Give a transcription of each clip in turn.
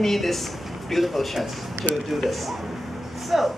me this beautiful chance to do this. So,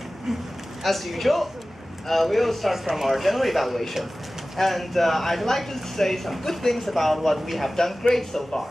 as usual, uh, we'll start from our general evaluation. And uh, I'd like to say some good things about what we have done great so far.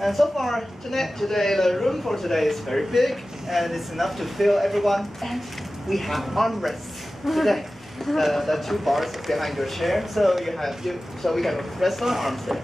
And so far, today, today the room for today is very big, and it's enough to fill everyone. And we have armrests today. Uh, the two bars behind your chair, so you have you, so we can rest our arms there.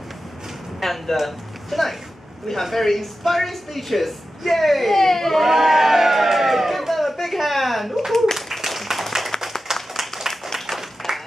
And uh, tonight we have very inspiring speeches. Yay! Yay! Yay! Give them a big hand.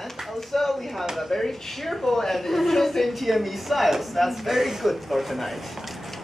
And also we have a very cheerful and interesting TME styles. That's very good for tonight.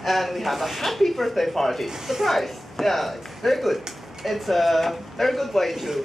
And we have a happy birthday party. Surprise! Yeah, it's very good. It's a very good way to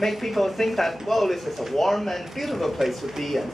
make people think that, whoa, this is a warm and beautiful place to be in.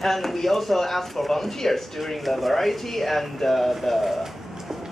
And we also ask for volunteers during the variety and uh, the,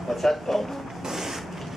what's that called?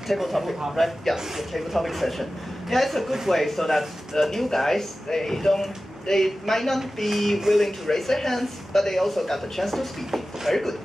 Table topic, right? Yeah, the table topic session. Yeah, it's a good way so that the new guys, they don't, they might not be willing to raise their hands, but they also got the chance to speak. Very good.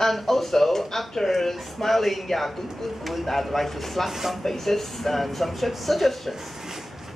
And also, after smiling, yeah, good, good, good, I'd like to slap some faces and some suggestions.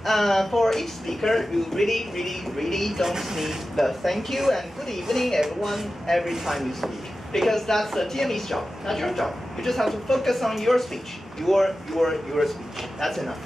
Uh, for each speaker, you really, really, really don't need the thank you and good evening everyone every time you speak. Because that's the TME's job, not your job. You just have to focus on your speech, your, your, your speech. That's enough.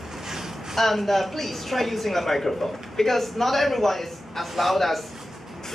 And uh, please try using a microphone because not everyone is as loud as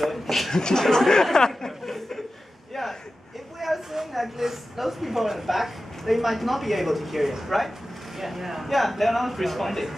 yeah, if we are saying like this, those people in the back, they might not be able to hear you, right? Yeah. Yeah, they're not responding.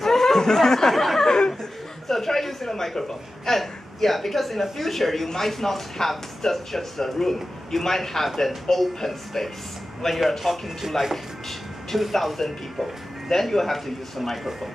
so try using a microphone. And yeah, because in the future you might not have just, just a room. You might have an open space when you're talking to like 2,000 people. Then you have to use a microphone.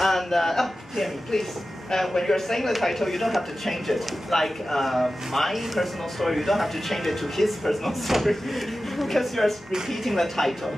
And uh, oh, Tammy, please. Uh, when you're saying the title, you don't have to change it. Like uh, my personal story, you don't have to change it to his personal story because you're repeating the title.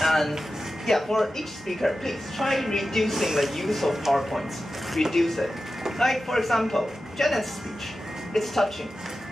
And yeah, for each speaker, please try reducing the use of PowerPoints. Reduce it. Like, for example, Janet's speech. It's touching.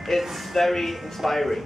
It's very inspiring.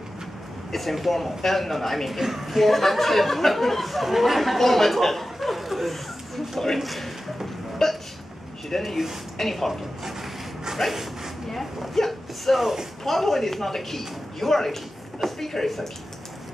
It's informal. Uh, no, no, I mean informative. informative. Sorry. But she didn't use any PowerPoint. Right? Yeah. Yeah, so PowerPoint is not the key. You are the key. The speaker is the key.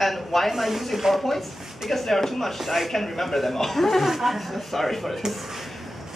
And why am I using PowerPoints? Because there are too much, I can't remember them all. Sorry for this.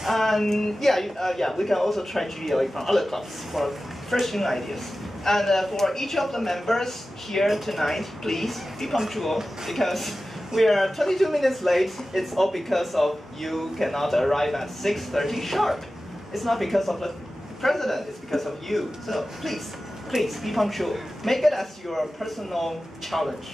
And yeah, you- uh, yeah, we can also try GDLA from other clubs for fresh new ideas. And uh, for each of the members here tonight, please be punctual because we are 22 minutes late. It's all because of you cannot arrive at 6:30 sharp. It's not because of the president. It's because of you. So please, please be punctual. Make it as your personal challenge.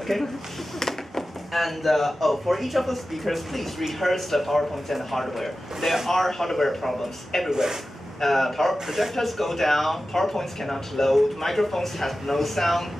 Okay. And uh, oh, for each of the speakers, please rehearse the PowerPoint and the hardware. There are hardware problems everywhere. Uh, power projectors go down, PowerPoints cannot load, microphones have no sound.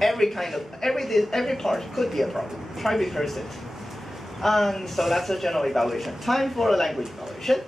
Every kind of every every part could be a problem. Try rehearse it. And so that's a general evaluation. Time for a language evaluation.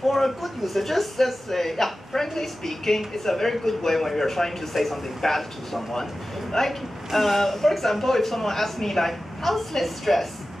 For a good usages, let's say, yeah, frankly speaking, it's a very good way when you're trying to say something bad to someone. Like, uh, for example, if someone asks me like, how's his stress?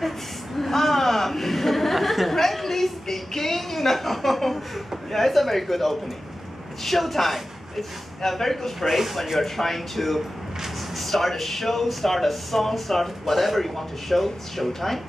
ah, frankly speaking, you know, yeah, it's a very good opening. It's showtime. It's a very good phrase when you're trying to start a show, start a song, start whatever you want to show. It's showtime.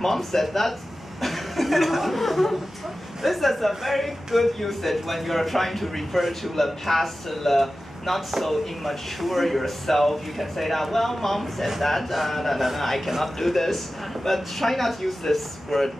Mom said that. this is a very good usage when you're trying to refer to the past, the not so immature yourself. You can say that, well, mom said that, uh, no, no, no, I cannot do this. But try not to use this word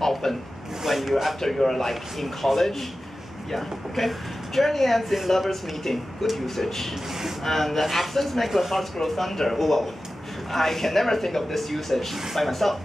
often when you're after you're like in college. Yeah, okay. Journey ends in lovers meeting. Good usage. And uh, absence makes the heart grow thunder. Whoa. I can never think of this usage by myself.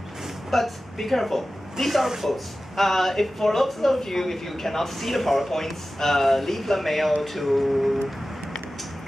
But be careful. These are quotes. Uh, if for those of you, if you cannot see the PowerPoints, uh, leave the mail to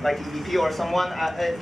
like EVP or someone. Uh,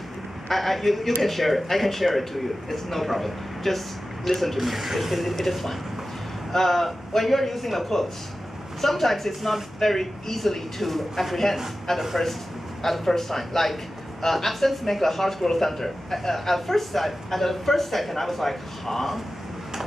I, I, you, you can share it. I can share it to you. It's no problem. Just listen to me. It, it, it is fine. Uh, when you're using the quotes, sometimes it's not very easily to apprehend at the first at the first time. Like uh, absence makes the heart grow thunder. Uh, uh, at first, at the first second, I was like, huh?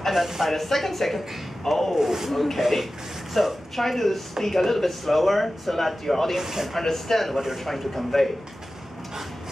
And then by the second second, oh, okay. So try to speak a little bit slower so that your audience can understand what you're trying to convey.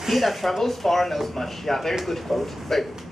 He that travels far knows much. Yeah, very good quote. Very good.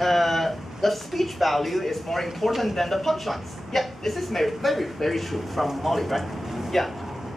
Uh, the speech value is more important than the punchlines. Yeah, this is very, very, very true from Molly, right? Yeah,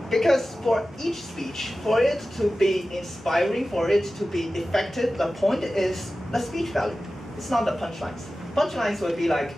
because for each speech, for it to be inspiring, for it to be effective, the point is the speech value. It's not the punchlines. Punchlines would be like,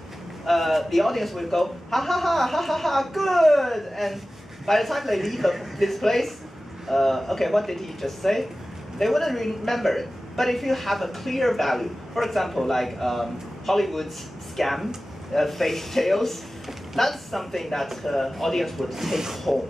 uh, the audience would go, ha ha ha, ha ha ha, good! And by the time they leave the, this place, uh, okay, what did he just say? They wouldn't remember it. But if you have a clear value, for example, like um, Hollywood's scam, uh, fake tales, that's something that uh, audience would take home.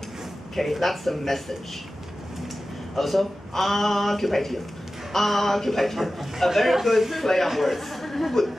Okay, that's the message. Also, occupation. Occupation. A very good play on words. Good.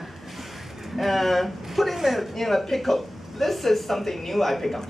Uh, putting them in a pickle. This is something new I pick up.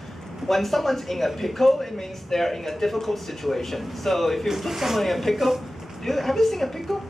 When someone's in a pickle, it means they're in a difficult situation. So if you put someone in a pickle, you, have you seen a pickle?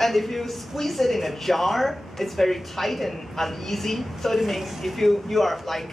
and if you squeeze it in a jar, it's very tight and uneasy. So it means if you, you are like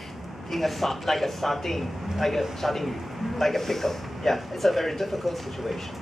in a like a sardine, like a sardine, like a pickle. Yeah, it's a very difficult situation.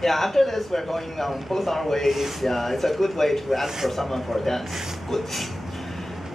Yeah, after this, we're going on both our ways. Yeah, it's a good way to ask for someone for a dance. Good.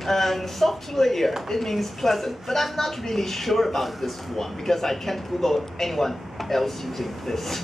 And soft to the ear, it means pleasant. But I'm not really sure about this one because I can't Google anyone else using this.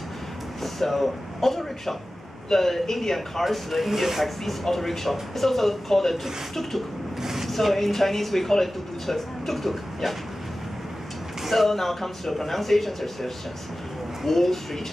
So, auto rickshaw. The Indian cars, the Indian taxis, auto rickshaw. It's also called a tuk-tuk. So in Chinese, we call it tuk-tuk. Yeah. So now comes to pronunciation suggestions. Wall Street,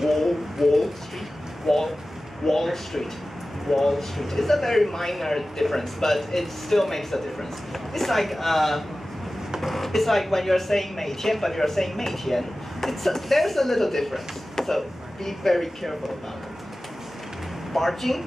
Wall, Wall Street, Wall, Wall Street, Wall Street. It's a very minor difference, but it still makes a difference. It's like uh, it's like when you're saying 每天, but you're saying 每天. It's a, there's a little difference, so be very careful about it. Barging,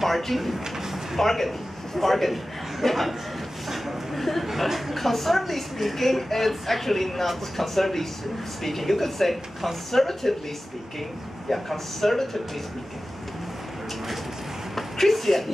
barging, bargain, bargain. Yeah. conservatively speaking, it's actually not conservatively speaking. You could say conservatively speaking. Yeah, conservatively speaking. Christian.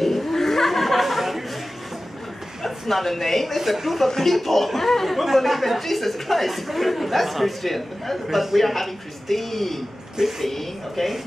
That's not a name, it's a group of people who believe in Jesus Christ. That's Christian. But we are having Christine. Christine, okay?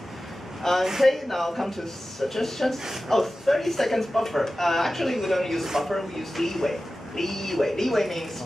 Uh, okay, now come to suggestions. Oh, 30 seconds buffer. Uh, actually, we don't use buffer, we use leeway. Leeway. Leeway means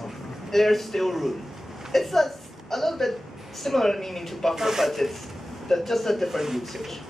there's still room. It's a, a little bit similar meaning to buffer, but it's the, just a different usage.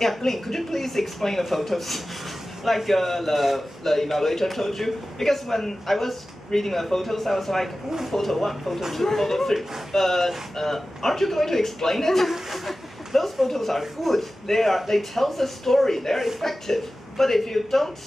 Yeah, Link, could you please explain the photos? like uh, the, the evaluator told you? Because when I was reading the photos, I was like, oh, photo one, photo two, photo three. But uh, aren't you going to explain it? Those photos are good. They are they tell the story. They're effective. But if you don't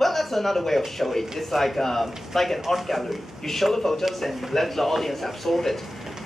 well, that's another way of showing. It. It's like um, like an art gallery. You show the photos and let the audience absorb it.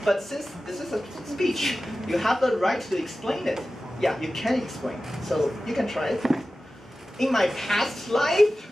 But since this is a speech, you have the right to explain it. Yeah, you can explain. So you can try it. In my past life,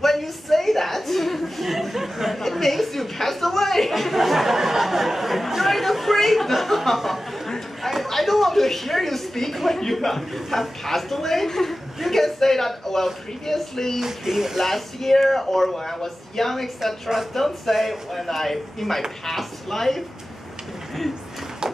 when you say that, it means you passed away. During the break I, don't want to hear you speak when you have passed away. You can say that, well, previously, last year, or when I was young, etc. Don't say when I, in my past life.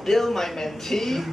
Bill, my mentee,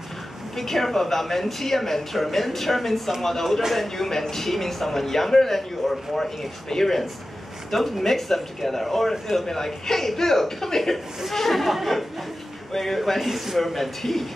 be careful about mentee and mentor. Mentor means someone older than you, mentee means someone younger than you or more inexperienced. Don't mix them together, or it'll be like, hey, Bill, come here. when, when he's your mentee.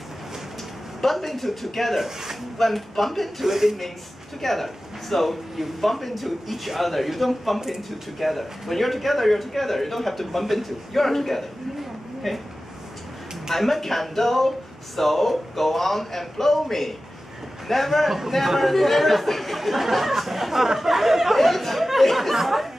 Bump into together. When bump into it, it means together. So you bump into each other. You don't bump into together. When you're together, you're together. You don't have to bump into. You're mm-hmm. together. Okay? I'm a candle, so go on and blow me. Never, never, never. it is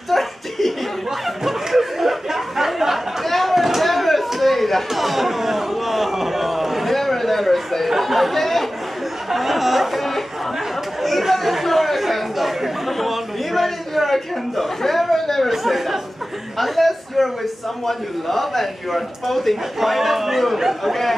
dirty. never, never say that. never, never say that. Okay? Okay. Even if you're a candle, even if you're a candle, never, never say that. Unless you're you're with someone you love and you are both in a quiet room, okay?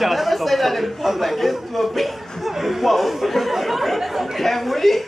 Never say that in public. It will be. Whoa. Can we?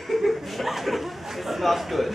It's not good.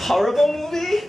Horrible movie?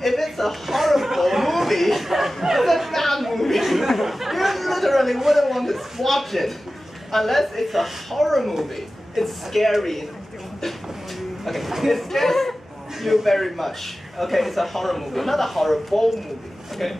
If it's a horrible movie, it's a bad movie. You literally wouldn't want to watch it. Unless it's a horror movie. It's scary. Okay, it scares you very much. Okay, it's a horror movie, not a horrible movie. Okay?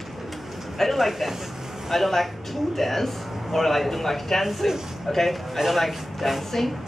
I don't like dance. I don't like to dance, or I don't like dancing. Okay? I don't like dancing.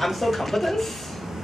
I'm so confident.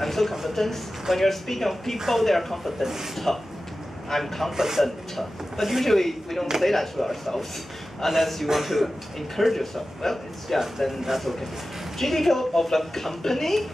I'm so confident. When you're speaking of people, they are confident. I'm confident. But usually we don't say that to ourselves unless you want to encourage yourself. Well, it's yeah, then that's okay. GDP of a company.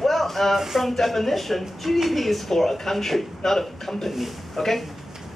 Well, uh, from definition, GDP is for a country, not a company. Okay?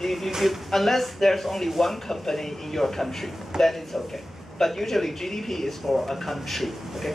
If you, you, unless there's only one company in your country, then it's okay. But usually GDP is for a country. Okay?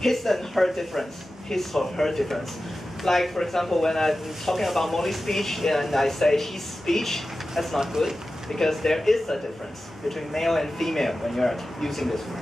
His and her difference. His or her difference. Like for example, when I'm talking about Molly's speech and I say his speech, that's not good because there is a difference between male and female when you're using this word.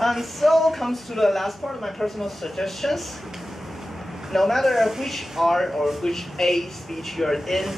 And so comes to the last part of my personal suggestions. No matter which R or which A speech you're in,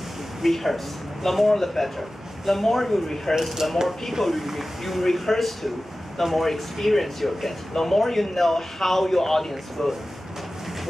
rehearse. The more the better. The more you rehearse, the more people you, re you rehearse to, the more experience you'll get. The more you know how your audience will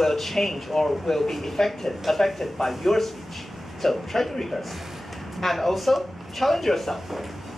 will change or will be affected affected by your speech. So try to rehearse. And also challenge yourself.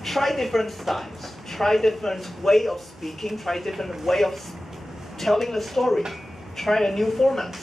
Try different styles. Try different way of speaking. Try different way of telling the story. Try a new format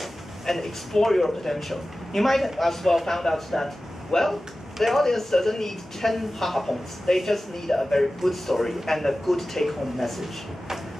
and explore your potential. You might as well find out that, well, the audience doesn't need 10 haha points. They just need a very good story and a good take-home message.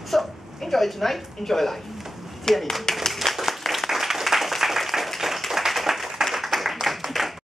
So, enjoy tonight, enjoy life. 见你。